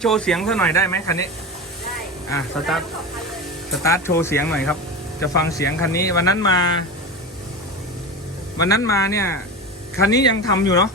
โชว์เสียงสักหน่อยได้ไหมคันนี้ ได้อะสตาร์ทสองคันเลยสตาร์ทโชว์เสียงหน่อยครับ จะฟังเสียงคันนี้ วันนั้นมา วันนั้นมาเนี่ย คันนี้ยังทำอยู่เนาะ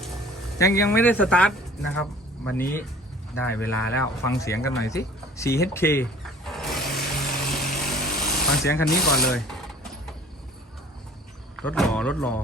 ยังยังไม่ได้สตาร์ทนะครับ วันนี้ได้เวลาแล้ว ฟังเสียงกันหน่อยสิ 4HK ฟังเสียงคันนี้ก่อนเลย รถหล่อรถหล่อ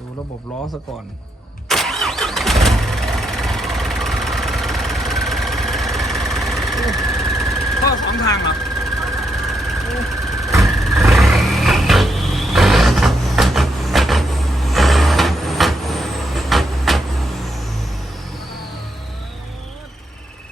ดูระบบล้อซะก่อน ข้อสองทางเหรอ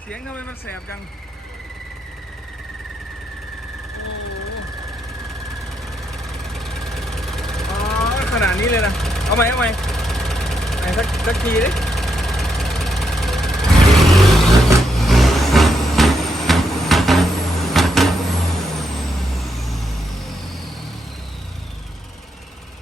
เสียงทำไมมันแสบจัง โอ้โหอ๋อขนาดนี้เลยนะ เอาไหมเอาไหมไหนสักสักทีดิ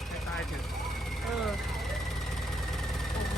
ให้ตายเถอะเออ โอ้โห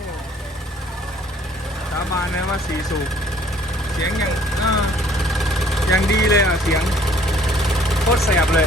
สาบานนะว่า สีสูบเสียงอย่างอ่าอย่างดีเลยอะเสียงโคตรแสบเลย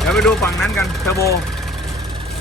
เดี๋ยวไปดูฝั่งนั้นกันเทอร์โบ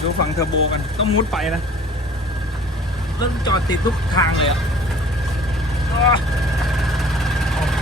ดูฝั่งเทอร์โบกันต้องมุดไปนะรถจอดติดทุกทางเลยอะอ่าโอ้โห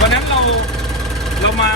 วันนั้นเรา เรามา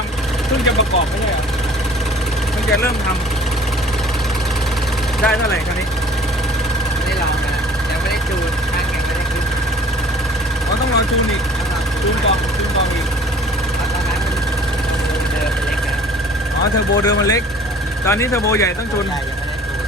เพิ่งจะประกอบไม่ใช่เหรอเพิ่งจะเริ่มทำได้เท่าไหร่คันนี้ ไม่ได้ลองนะยังไม่ได้จูนข้างยังไม่ได้ขึ้น เราต้องรอจูนอีก นะครับ จูนกองจูนกองอีก ตอนนั้นมันเดินเป็นเล็กนะ อ๋อ เทอร์โบเดิมมันเล็ก ตอนนี้เทอร์โบใหญ่ต้องจูน ใหญ่ยังไม่ได้จูน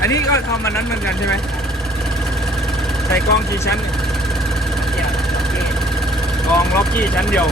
อันนี้ก็ทำมันนั้นเหมือนกันใช่ไหมใส่กองกี่ชั้นเนี่ยเกี่ยวกับเกตกองล็อกกี้ชั้นเดียว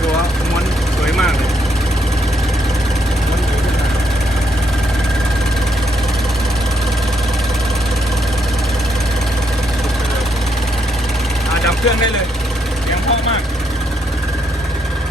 ดูว่าม้วนสวยมากเลยม้วนสวยขึ้นมาอ่าดับเครื่องได้เลยเสียงเพราะมาก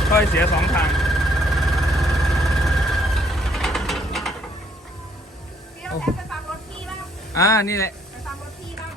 ค่อยเสียสองทางพี่ต้องแท็กไปฟังรถพี่บ้างอ่านี่แหละ ไปฟังรถพี่บ้าง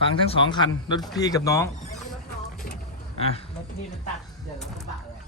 ฟังทั้งสองคันรถพี่กับน้องอันนี้รถน้องอะรถนี่มันตัดเดี๋ยวรถกระบะเลย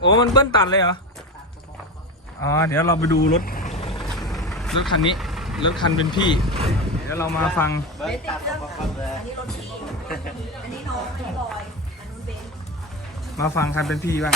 โอ้มันเบิ้ลตัดเลยเหรอตัดกระบอกอ๋อเดี๋ยวเราไปดูรถรถคันนี้รถคันเป็นพี่ เดี๋ยวเรามาฟัง เบิ้ลตัดกระบอกเลยอันนี้รถพี่อันนี้น้องอันนี้บอยอันนู้นเบนซ์ มาฟังคันเป็นพี่บ้าง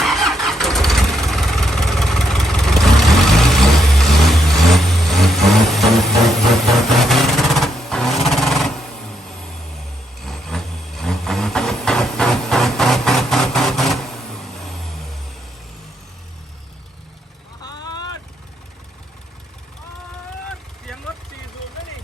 เสียงรถสี่สูบนะนี่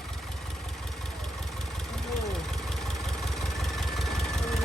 โอ้โหโอ้โห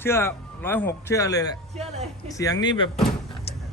เชื่อร้อยหกเชื่อเลยแหละเชื่อเลยเสียงนี่แบบ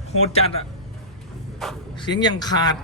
โหดจัดอะเสียงยังขาด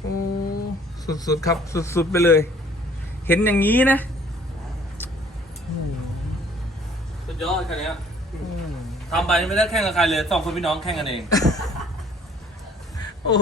โอ้สุดๆครับ สุดๆไปเลย เห็นอย่างนี้นะสุดยอดคันเนี้ยทำไปไม่ได้แข่งกับใครเลยสองคนพี่น้องแข่งกันเอง โอ้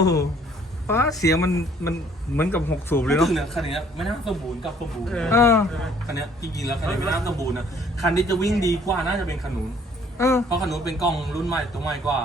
โหฟ้าเสียงมันมันเหมือนกับหกสูบเลยพูดเนาะ ถึงเนี่ยคันเนี้ยไม่น่าสมบูรณ์กับสมบูรณ์เออ คันเนี้ยจริงๆแล้วคันนี้ไม่น่าสมบูรณ์นะคันนี้จะวิ่งดีกว่าน่าจะเป็นคันนู้นเออ เพราะคันนู้นเป็นกล้องรุ่นใหม่ตัวใหม่กว่า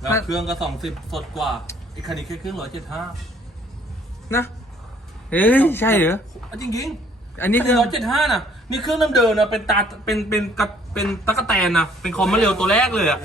แล้วนั่นเครื่องก็สองสิบสดกว่าอีกคันนี้แค่เครื่องร้อยเจ็ดห้านะเอ้ยใช่เหรอ จริงอันๆนี้คันคือนี้ร้อยเจ็ดห้าน่ะนี่เครื่องเดิมๆนะเป็นตาเป็นเป็นกระเป็นตะกะแตนนะเป็นคอมมาเร็วตัวแรกเลยอะ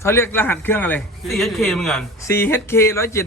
เขาเรียกรหัสเครื่องอะไรสี่เอเคเหมือนกัน 4HK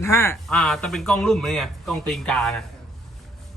175 อ่า แต่เป็นกล้องรุ่มนี่ไงกล้องตีนกานะ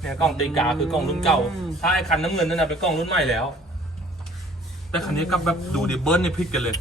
เนี่ยกล้องตีนกาคือกล้องรุ่นเก่าอืมถ้าไอ้คันน้ำเงินนั่นนะเป็นกล้องรุ่นใหม่แล้ว แต่คันนี้ก็แบบดูดิเบิ้ลนี่ผิดกันเลย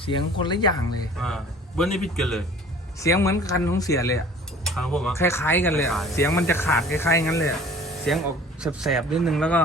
เสียงคนละอย่างเลย อ่า เบิ้ลนี่ผิดกันเลย เสียงเหมือนคันของเสียเลยอะทางผมอะคล้าย ๆ กันเลยอะเสียงมันจะขาดคล้ายๆงั้นเลยอะเสียงออกแสบๆนิดนึงแล้วก็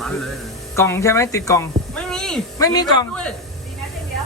นั้นเลย กล่องใช่ไหมติดกล่อง ไม่มีไม่มีกล่อง ด้วย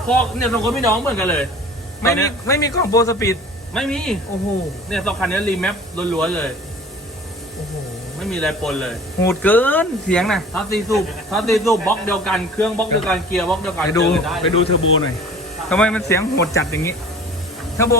ดีนะเป็นเดียวพอกเนี่ยสองคนพี่น้องเหมือนกันเลยไม่ตอนมีเนี้ยไม่มีกล่องโปรสปีดไม่มี โอ้โหเนี่ยสองคันนี้รีแมปล้วนๆเลย โอ้โหไม่มีอะไรปนเลยโหดเกินเสียงน่ะถ้าตีสูบถ้าตีสูบบล็อกเดียวกันเครื่องบล็อกเดียวกันเกียร์บล็อกเดียวกันไปดูเจอกันได้ไปดูเทอร์โบหน่อยทำไมมันเสียงโหดจัดอย่างนี้เทอร์โบ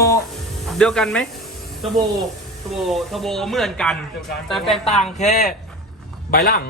เดียวกันไหมเทอร์โบเทอร์โบเทอร์โบเหมือนกัน แต่แตกต่างแค่ใบหลัง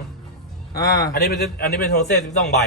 อ่าอันนี้เป็นอันนี้เป็นโทรเซ่สิบสองใบ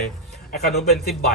ไอ้คันนู้นเป็นสิบใบ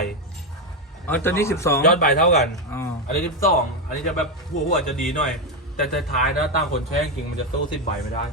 อ๋อตัวนี้สิบสองยอดใบเท่ากัน อ๋ออันนี้สิบสองอันนี้จะแบบหัวหัวจะดีหน่อย แต่ท้ายๆนะต่างคนแช่งจริงมันจะสู้สิบใบไม่ได้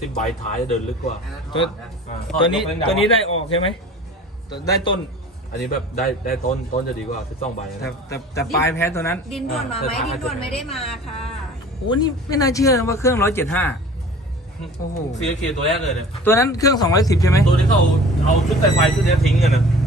สิบใบท้ายจะเดินลึกกว่าตัวอ่าตัวนี้ยกเล่ตัวนี้ได้ออกใช่ไหมตัวได้ต้นอันนี้แบบได้ได้ต้นต้นจะดีกว่าสิบสองใบแต่นะแต่แต่ปลายแพ้ตัวนั้นดินด่วนมาไหมเออดินด่วนไม่ได้มาค่ะ โอ้นี่ไม่น่าเชื่อนะว่าเครื่องร้อยเจ็ดห้าโอ้โห ซีเคตัวแรกเลยเนี่ยตัวนั้นเครื่องสองร้อยสิบใช่ไหมตัวที่เขาเอาชุดไฟไฟชุดนี้ทิ้งกันนะเอา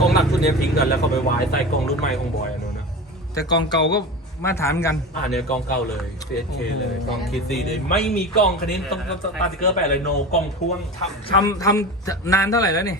กล้องหนักชุดนี้ทิ้งกันแล้วเขาไปวายใส่กล้องรุ่นใหม่ของบอยอันนู้นนะแต่กองเก่าก็มาตรฐานกัน อ่าเนี่ยกล้องเก่าเลย CSK เลยโอ้โหกล้องคิดซีเลยไม่มีกล้องคันนี้ต้องต้องต้องตาสติ๊กเกอร์แปะเลยโนกล้องพ่วงทำทำนานเท่าไหร่แล้วนี่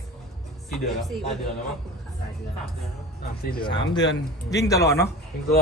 กี่เดือนแล้วหลายเดือนแล้วมั้งสามสี่เดือนสามเดือนวิ่งตลอดเนาะทิ้งตัว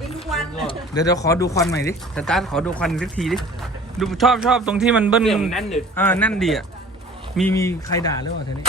ดินทุกวันเดี๋ยวเดี๋ยวขอดูควันใหม่ดิสตาร์ทขอดูควันสักทีดิดูชอบชอบตรงที่มันเบิ้ล เสียงแน่นดิอ่าแน่นดีอะ มีมีใครด่าหรือเปล่าเธอนี่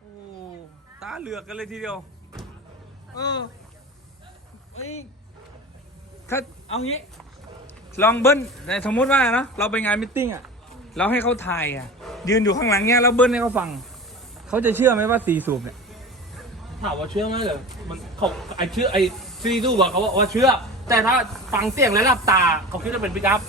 โอ้ตาเหลือกกันเลยทีเดียว เออเฮ้ยถ้าเอางี้ ลองเบิ้ลแต่สมมติว่านะ เราไปงานมิทติ้งอะ เราให้เขาถ่ายอะ ยืนอยู่ข้างหลังเนี้ยแล้วเบิ้ลให้เขาฟัง เขาจะเชื่อไหมว่าตีสูบเนี่ย ถามว่าเชื่อไหมเหรอมันเขาไอเชื่อไอซีดูบอกเขาว่าว่าเชื่อ แต่ถ้าฟังเสียงและหลับตาเขาคิดว่าเป็นปิกอัพ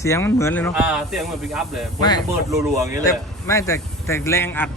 เสียงมันเหมือนเลยเนาะ อ่าเสียงเหมือนปิกอัพเลยไม่ระเบิดรัวๆอย่างเงี้ยเลแต่ยไม่แต่แต่แรงอัด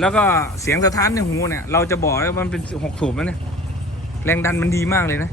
แล้วก็เสียงสะท้านในหูเนี่ย เราจะบอกว่ามันเป็นหกสูบแล้วเนี่ย แรงดันมันดีมากเลยนะ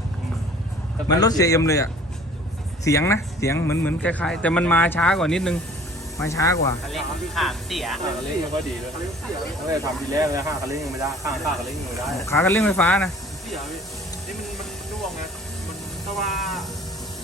มันรถเสียเอ็มเลยอะเสียงนะ เสียงเหมือนเหมือนคล้ายๆ แต่มันมาช้ากว่านิดนึง มาช้ากว่าคันเร่งขางเสียข้างคันเร่งมันก็ดีเลยไม่ได้ทำทีแรกเลยข้างคันเร่งยังไม่ได้ข้างข้างคันเร่งยังไม่ได้ขากันเร่งไฟฟ้านะเสียพี่นี่มันมันน่วงไงมันถ้าว่า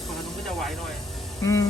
คนนู้นก็จะไวหน่อย อืม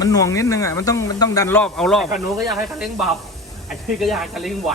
มันหน่วงนิดนึงอะมันต้องมันต้องดันรอบเอารอบคันนู้นก็อยากให้คันเร่งเบาไอ้ที่ก็อยากให้คันเร่งไว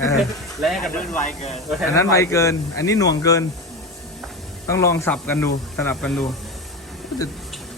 เออแลกกันด้วยไวเกินอันนั้นไวเกิน อันนี้หน่วงเกิน ต้องลองสับกันดูสลับกันดูแต่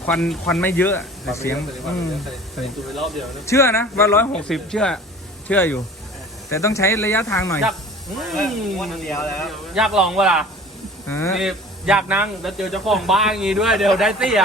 ควันควันไม่เยอะอะแต่เสียงอืมใส่ตัวไปรอบเดียวนะเชื่อนะว่าร้อยหกสิบเชื่อเชื่ออยู่ แต่ต้องใช้ระยะทางหน่อย อยากวันเดียวแล้วอยากลองเวล่ะเออนี่อยากนั่งแล้วเจอเจ้าของบ้านอย่างงี้ด้วยเดี๋ยวได้เสีย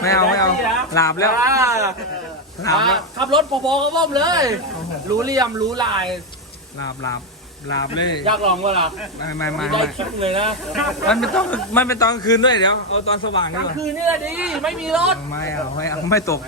ไม่เอาไม่เอาด้สียหลาบแล้ว อ่หลาบแล้วขับรถพอๆกับผมเลย รู้เหลี่ยมรู้ลาย หลาบหลาบ หลาบเลยอยากลองเวล่ะไม่ไม่ไม่ได้ไม่คลิปเลยนะมันเป็นต้องมันเป็นตอนกลางคืนด้วยเดี๋ยวเอาตอนสว่างกดีลางกว่าคืนนี่แหละดีไม่มีรถไม่เอาไม่เอาไม่ตก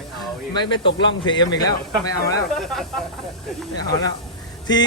ไม่ไม่ตกล่องเสียเอ็มอีกแล้ว ไม่เอาแล้วไม่เอาแล้ว ที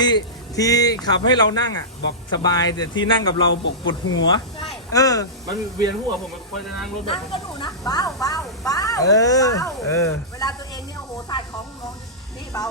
ทีขับให้เรานั่งอะ บอกสบายแต่ที่นั่งกับเราปวดปวดหัว ใช่เออ มันเวียนหัวผมไม่ค่อยจะนั่งรถแบนั่บงก็ดูนะเบาเบาเบาเออเบาเออ เวลาตัวเองเนี่ยโอ้โหใส่ของน้อง นี่เบา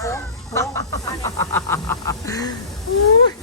โค้งโค้ง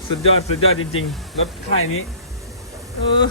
สุดยอดสุดยอดจริง ๆ รถค่ายนี้เออ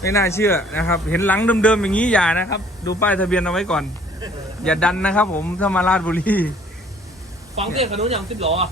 ไม่น่าเชื่อนะครับ เห็นหลังเดิมๆอย่างนี้อย่านะครับ ดูป้ายทะเบียนเอาไว้ก่อน อย่าดันนะครับ ผมถ้ามาลาดบุรีฟังเสียงคันนู้นอย่างสิบล้ออะ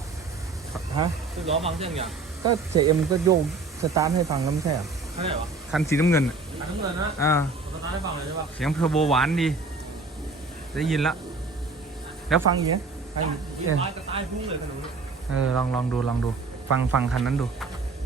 ฮะสิบล้อฟังเสียงอย่างก็เสียเอ็มก็โยกสตาร์ทให้ฟังแล้วไม่ใช่เหรอใช่ไหมวะคันสีน้ำเงินอะอันนั้นเลยนะอ่าผมจะให้ฟังเลยใช่ปะเสียงเทอร์โบหวานดีได้ยินแล้ว แล้วฟังอีกนะฟังอีกเออท้ายกระตายพุ่งเลยคันนู้นเออลองลองดูลองดู ฟังฟังคันนั้นดู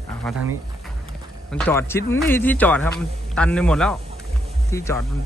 อะมาทางนี้ มันจอดชิดนไม่ที่จอดครับมันตันไปหมดแล้ว ที่จอดมัน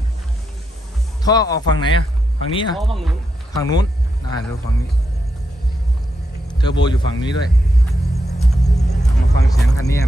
ท่อออกฝั่งไหนอะฝั่งนี้อะฝั่งนู้นฝั่งนู้นอ่าดูฝั่งนี้เทอร์โบอยู่ฝั่งนี้ด้วย มาฟังเสียงคันนี้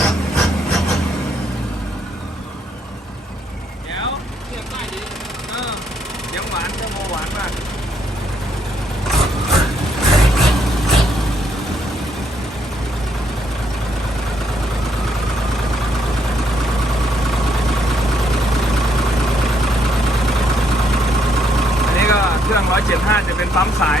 เครื่อง 175 จะเป็นปั๊มสาย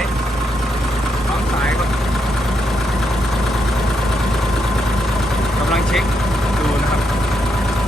ปั๊มสายก็กำลังเช็คดูนะครับ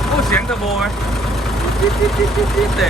โอ้ เสียงเทอร์โบไหมเตะ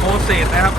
โมเสสนะครับ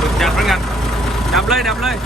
สุดจัดเหมือนกัน ดับเลย ดับเลย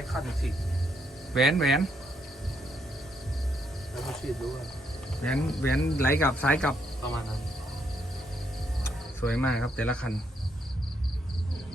แต่ก็ต้องไล่ขั้นอีกทีแหวนแหวนแล้วก็ฉีดด้วยแหวนแหวนไหลกลับซ้ายกลับประมาณนั้น สวยมากครับแต่ละคัน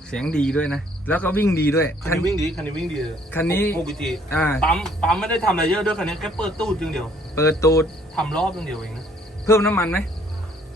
เสียงดีด้วยนะ แล้วก็วิ่งดีด้วยคันนี้วิ่งดีคันนี้วิ่งดีเลยคันนี้หกวิธีอ่า ปั๊มปั๊มไม่ได้ทำอะไรเยอะด้วยคันนี้แค่เปิดตู้จึงเดียวเปิดตูดทำรอบจึงเดียวเองนะเพิ่มน้ำมันไหม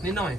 นิดหน่อย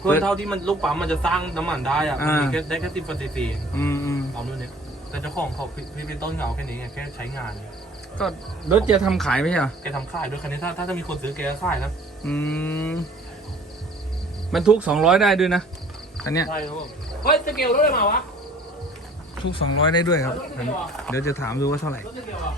เพื่อเท่าที่มันลูกปั๊มมันจะสร้างน้ำมันได้อะมันมีอ่า แค่ได้แค่สิบซีซีเองอืมอืม ปั๊มรุ่นเนี้ย แต่เจ้าของเขาพี่พี่เป็นต้นเหงาแค่นี้ไงแค่ใช้งานก็รถจะทำขายไหมใช่เหรอแกทำค่ายด้วยคันนี้ถ้าถ้าจะมีคนซื้อแกก็ค่ายนะอืมบรรทุกสองร้อยได้ด้วยนะคันเนี้ยใช่ครับผมเฮ้ยสเกลรถอะไรมาวะทุกสองร้อยได้ด้วยครับคันนี้เดี๋ยวจะถามดูว่าเท่าไหร่รถสเกลอะ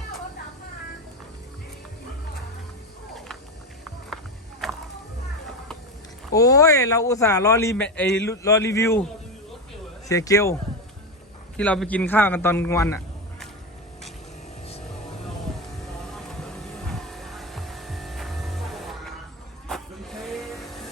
โอ้ย เราอุตส่าห์รอรีแมไอรอรีวิว เสียเกล ที่เราไปกินข้าวกันตอนกลางวันอะ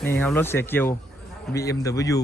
นี่ครับ รถเสียเกล BMW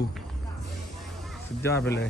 สุดยอดไปเลย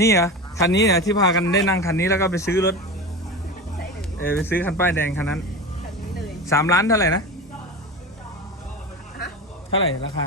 นี่เหรอคันนี้เหรอที่พากันได้นั่งคันนี้แล้วก็ไปซื้อรถ เออไปซื้อคันป้ายแดงคันนั้นคันนี้เลยสามล้านเท่าไหร่นะฮะเท่าไหร่ราคา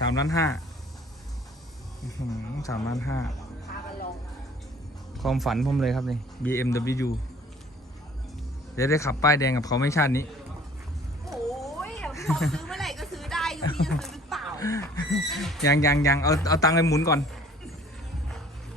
สามล้านห้าอื้อหือ สามล้านห้าพากันลองความฝันผมเลยครับนี่ BMW เดี๋ยวได้ขับป้ายแดงกับเขาไม่ชาตินี้ โอ้ยพี่บอกซื้อเมื่อไหร่ก็ซื้อได้อยู่นี่จะซื้อหรือเปล่า ยังยังยังเอาเอาตังค์ไปหมุนก่อน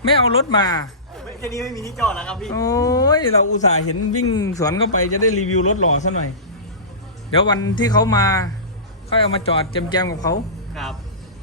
ไม่เอารถมาแค่นี้ไม่มีที่จอดแล้วครับพี่ โอ้ยเราอุตส่าห์เห็นวิ่งสวนเข้าไปจะได้รีวิวรถหล่อซะหน่อย เดี๋ยววันที่เขามาค่อยเอามาจอดแจมๆกับเขา ครับ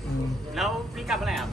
อืมแล้วพี่กลับเมื่อไหร่ครับ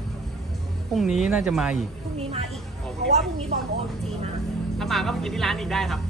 พรุ่งนี้น่าจะมาอีก พรุ่งนี้มาอีก เพราะว่าพรุ่งนี้บอลโอมจีมาถ้ามาก็ไปกินที่ร้านอีกได้ครับ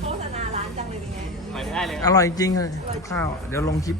โฆษณาร้านจังเลยเป็นไงไปได้เลยคอรับร่อยจริงเลยกับข้าว เดี๋ยวลงคลิป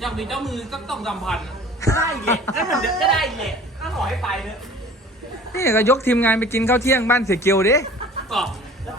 อยากมีเจ้ามือสักต้องสามพันอะได้อีกเลยก็เหมือนเดิมก็ได้อีกเลยก็ขอให้ไปเนอะนี่ก็ยกทีมงานไปกินข้าวเที่ยงบ้านเสียเกียวดิก็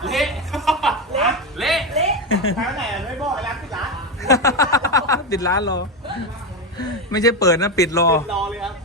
เละเละเละไปวันไหนอะไม่บอกร้านปิดร้านปิดร้านรอ ไม่ใช่เปิดนะปิดรอรอเลยครับรอ